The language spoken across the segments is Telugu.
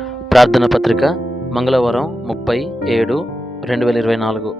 ప్రార్థన పత్రిక మంగళవారం ముప్పై ఏడు రెండు వేల ఇరవై నాలుగు.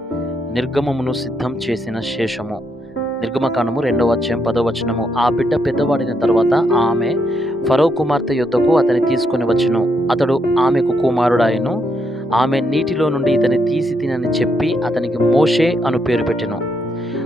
నిర్గమమును సిద్ధం చేసిన శేషము. నిర్గమకాండము రెండవ అధ్యాయం పదో వచనము. ఆ బిడ్డ పెద్దవాడిన తర్వాత ఆమె ఫరో కుమార్తె యుద్ధకు అతని తీసుకొని వచ్చును. అతడు ఆమెకు కుమారుడాయను. ఆమె నీటిలో నుండి ఇతని తీసి తినని చెప్పి అతనికి మోషే అను పేరు పెట్టెను.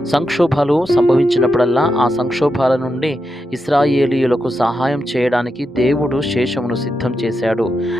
సంక్షోభాలు సంభవించినప్పుడల్లా ఆ సంక్షోభాల నుండి ఇస్రాయేలీయులకు సహాయం చేయడానికి దేవుడు శేషమును సిద్ధం చేశాడు.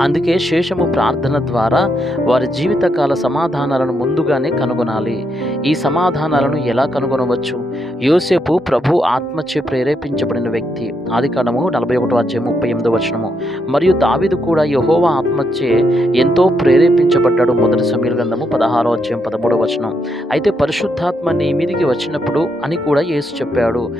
అందుకే శేషము ప్రార్థన ద్వారా వారి జీవితకాల సమాధానాలను ముందుగానే కనుగొనాలి. ఈ సమాధానాలను ఎలా కనుగొనవచ్చు? యోసేపు ప్రభు ఆత్మచే ప్రేరేపించబడిన వ్యక్తి. ఆదికాండము నలభై ఒకటో అధ్యాయం ముప్పై ఎనిమిదో వచనము. మరియు దావిదు కూడా యహోవా ఆత్మచే ఎంతో ప్రేరేపించబడ్డాడు మొదటి సమీర గ్రంథము పదహారో అధ్యాయం పదమూడో వచనం. అయితే పరిశుద్ధాత్మ నీ మీదికి వచ్చినప్పుడు అని కూడా యేసు చెప్పాడు.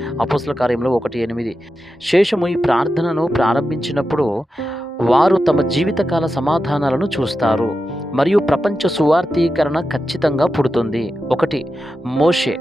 అపోసల కార్యంలో ఒకటి ఎనిమిది. శేషము ఈ ప్రార్థనను ప్రారంభించినప్పుడు వారు తమ జీవితకాల సమాధానాలను చూస్తారు. మరియు ప్రపంచ సువార్థీకరణ ఖచ్చితంగా పుడుతుంది. ఒకటి మోషే.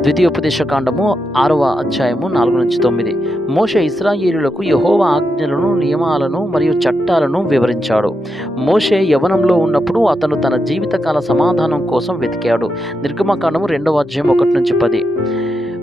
ద్వితీయోపదేశకాండము ఆరవ అధ్యాయము నాలుగు నుంచి తొమ్మిది. మోషే ఇస్రాయేలులకు యహోవ ఆజ్ఞలను నియమాలను మరియు చట్టాలను వివరించాడు. మోషే యవనంలో ఉన్నప్పుడు అతను తన జీవితకాల సమాధానం కోసం వెతికాడు. నిర్గమకాండము రెండవ అధ్యాయం ఒకటి నుంచి పది.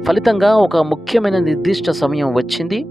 ఫలితంగా ఒక ముఖ్యమైన నిర్దిష్ట సమయం వచ్చింది.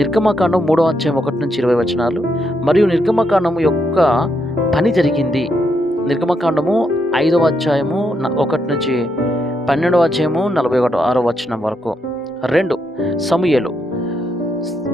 నిర్గమకాండం మూడో అధ్యాయం ఒకటి నుంచి ఇరవై వచనాలు. మరియు నిర్గమకాండము యొక్క పని జరిగింది. నిర్గమకాండము ఐదవ అధ్యాయము ఒకటి నుంచి పన్నెండవ అధ్యాయము నలభై ఒకటో ఆరో వచనం వరకు. రెండు సమూయేలు.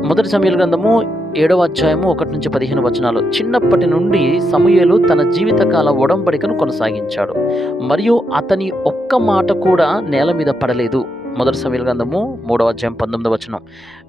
మొదటి సమూయేలు గ్రంథము ఏడవ అధ్యాయము ఒకటి నుంచి పదిహేను వచనాలు. చిన్నప్పటి నుండి సమూయేలు తన జీవితకాల ఒడంబడికను కొనసాగించాడు. మరియు అతని ఒక్క మాట కూడా నేల మీద పడలేదు. మొదటి సమీల గ్రంథము మూడవ అధ్యాయం పంతొమ్మిదవ వచనం.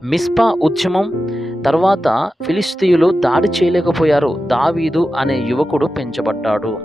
మిస్పా ఉద్యమం తర్వాత ఫిలిస్తీయులు దాడి చేయలేకపోయారు. దావీదు అనే యువకుడు పెంచబడ్డాడు.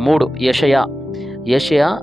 మూడు యషయా. యషయా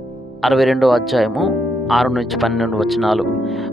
అరవై రెండవ అధ్యాయము ఆరు నుంచి పన్నెండు వచనాలు.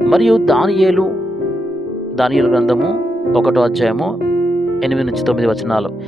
మరియు దానియేలు దానియేలు గ్రంథము ఒకటో అధ్యాయము ఎనిమిది నుంచి తొమ్మిది వచనాలు.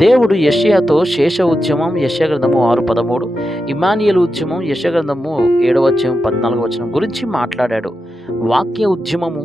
దేవుడు యషయాతో శేష ఉద్యమం యశగ్రంథము ఆరు పదమూడు ఇమానియల్ ఉద్యమం యశగ్రంథము ఏడవ అధ్యాయం పద్నాలుగు వచనం గురించి మాట్లాడాడు. వాక్య ఉద్యమము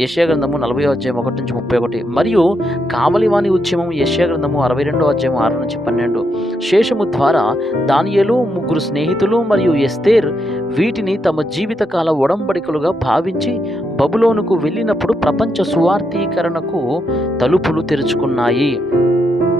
యశగ్రంథము నలభై అధ్యాయం ఒకటి నుంచి ముప్పై ఒకటి మరియు కావలివాణి ఉద్యమం యశగ్రంథము అరవై రెండో అధ్యాయం ఆరు నుంచి పన్నెండు. శేషము ద్వారా దానియలు ముగ్గురు స్నేహితులు మరియు ఎస్తేర్ వీటిని తమ జీవితకాల ఒడంబడికలుగా భావించి బబులోనుకు వెళ్ళినప్పుడు ప్రపంచ సువార్థీకరణకు తలుపులు తెరుచుకున్నాయి.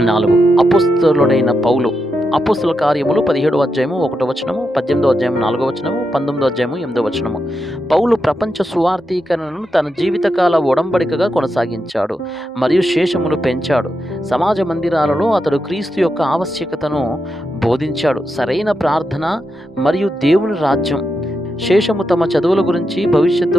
నాలుగు. అపుస్తులుడైన పౌలు. అపుస్తుల కార్యములు పదిహేడు అధ్యాయము ఒకటో వచనము పద్దెనిమిదో అధ్యాయం నాలుగో వచనము పంతొమ్మిదో అధ్యాయము ఎనిమిదో వచనము. పౌలు ప్రపంచ సువార్థీకరణను తన జీవితకాల ఒడంబడికగా కొనసాగించాడు మరియు శేషమును పెంచాడు. సమాజ మందిరాలలో అతడు క్రీస్తు యొక్క ఆవశ్యకతను బోధించాడు. సరైన ప్రార్థన మరియు దేవుని రాజ్యం శేషము తమ చదువుల గురించి భవిష్యత్తు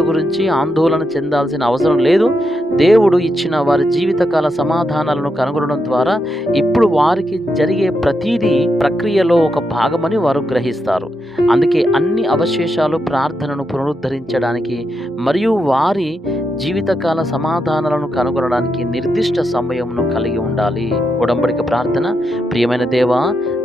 గురించి ఆందోళన చెందాల్సిన అవసరం లేదు. దేవుడు ఇచ్చిన వారి జీవితకాల సమాధానాలను కనుగొనడం ద్వారా ఇప్పుడు వారికి జరిగే ప్రతిదీ ప్రక్రియలో ఒక భాగమని వారు గ్రహిస్తారు. అందుకే అన్ని అవశేషాలు ప్రార్థనను పునరుద్ధరించడానికి మరియు వారి జీవితకాల సమాధానాలను కనుగొనడానికి నిర్దిష్ట సమయమును కలిగి ఉండాలి. ఉడంబడిక ప్రార్థన. ప్రియమైన దేవా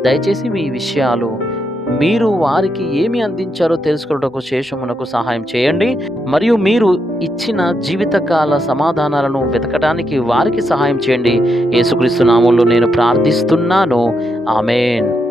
దయచేసి మీ విషయాలు మీరు వారికి ఏమి అందించారో తెలుసుకున్నటకు శేషమునకు సహాయం చేయండి. మరియు మీరు ఇచ్చిన జీవితకాల సమాధానాలను వెతకడానికి వారికి సహాయం చేయండి. యేసుక్రీస్తు నామంలో నేను ప్రార్థిస్తున్నాను. ఆమెన్.